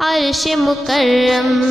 عرش مکرم۔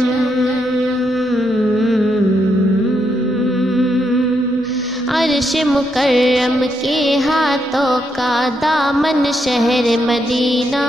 عرش مکرم کے ہاتھوں کا دامن شہر مدینہ۔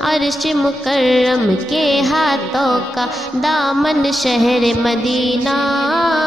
عرش مکرم کے ہاتھوں کا دامن شہر مدینہ۔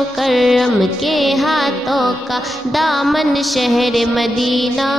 مکرم کے ہاتھوں کا دامن شہر مدینہ۔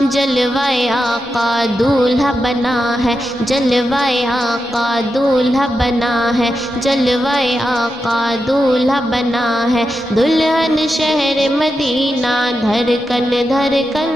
جلوائے آقا دولہا بنا ہے، جلوائے آقا دولہا بنا ہے، جلوائے آقا دولہا بنا ہے۔ دلہن شہر مدینہ، دھرکن دھرکن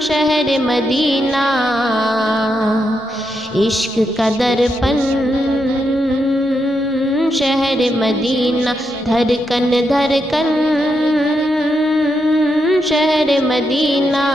شہر مدینہ۔ عشق کا درپن شہر مدینہ دھرکن دھرکن شہر مدینہ۔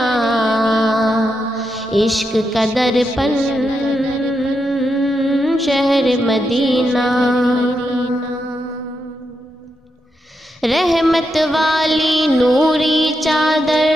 عشق کا درپن، شہر مدینہ۔ رحمت والی نوری چادر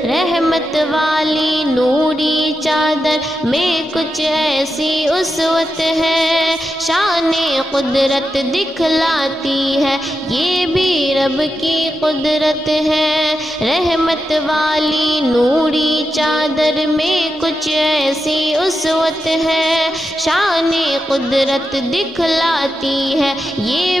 رحمت والی نوری چادر میں کچھ ایسی اسوت ہے، شان قدرت دکھلاتی ہے۔ یہ بھی رب کی قدرت ہے۔ رحمت والی نوری چادر میں کچھ ایسی اسوت ہے، شان قدرت دکھلاتی ہے۔ یہ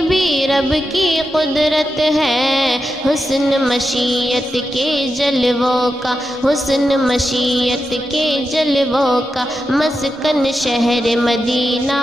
بھی رب کی قدرت ہے۔ حسن مشیت کے جلووں کا، حسن مشیت کے جلووں کا، مسکن شہر مدینہ۔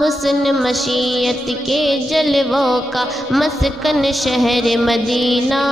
حسن مشیت کے جلووں کا، مسکن شہر مدینہ۔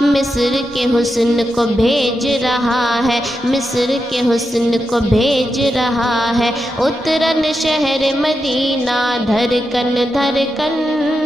مصر کے حسن کو بھیج رہا ہے، مصر کے حسن کو بھیج رہا ہے۔ اترن شہر مدینہ، دھرکن دھرکن۔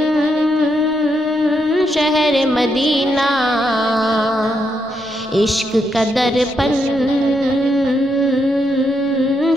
شہر مدینہ، عشق کا درپن۔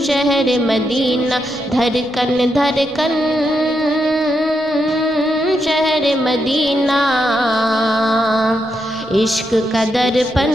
شہر مدینہ دھرکن دھرکن شہر مدینہ، عشق کا درپن۔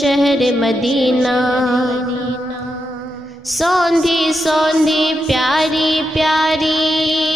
شہر مدینہ۔ سوندھی سوندھی، پیاری پیاری۔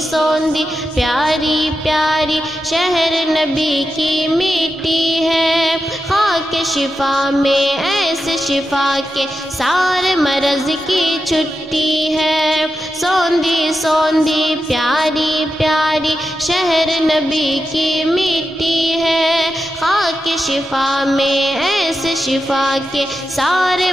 سوندھی پیاری پیاری شہر نبی کی مٹی ہے۔ خاک شفا میں ایسے شفا کے سارے مرض کی چھٹی ہے۔ سوندھی سوندھی پیاری پیاری شہر نبی کی مٹی ہے۔ خاک شفا میں ایسے شفا کے سارے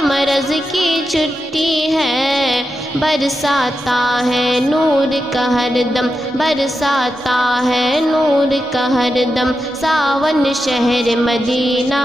مرض کی چھٹی ہے۔ برساتا ہے نور کا ہر دم، برساتا ہے نور کا ہر دم۔ ساون شہر مدینہ،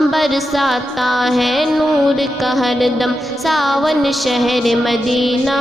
برساتا ہے نور کا ہر دم۔ ساون شہر مدینہ،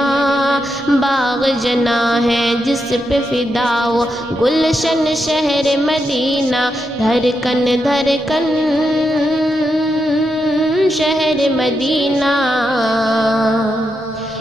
باغ جنا ہے جس پہ فدا ہو۔ گلشن شہر مدینہ، دھرکن دھرکن۔ شہر مدینہ۔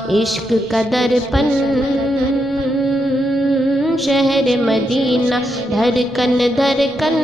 عشق کا درپن شہر مدینہ دھرکن دھرکن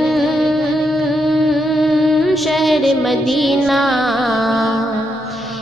شہر مدینہ۔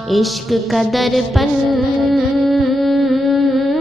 عشق کا درپن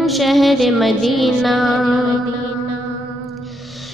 شہر مدینہ۔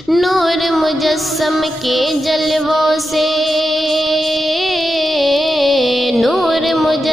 نور مجسم کے جلووں سے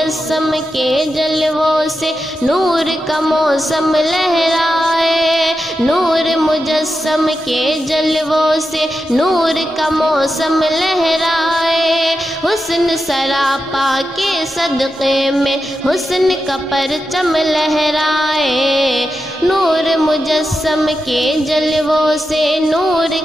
مجسم کے جلووں سے نور کا موسم لہرائے۔ نور مجسم کے جلووں سے نور کا موسم لہرائے۔ حسن سراپا کے صدقے میں حسن کا پرچم لہرائے۔ نور مجسم کے جلووں سے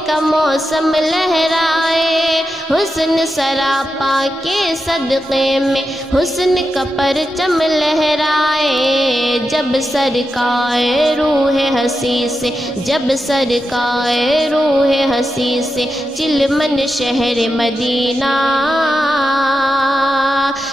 کا موسم لہرائے، حسن سراپا کے صدقے میں حسن کا پرچم لہرائے۔ جب سرکائے روح ہنسی سے، جب سرکائے روح ہنسی سے، چلمن شہر مدینہ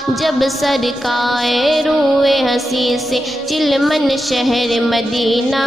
جب سرکائے روئے ہنسی سے چلمن شہر مدینہ،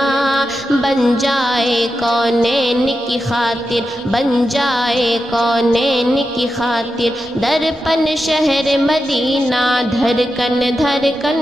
بن جائے کونین کی خاطر، بن جائے کونین کی خاطر۔ درپن شہر مدینہ دھڑکن دھڑکن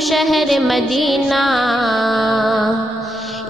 شہر مدینہ،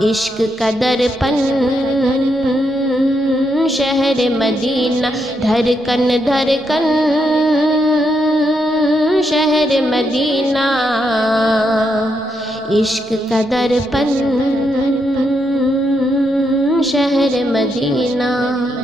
عشق کا درپن۔ شہر مدینہ دھڑکن دھڑکن۔ شہر مدینہ عشق کا درپن۔ شہر مدینہ۔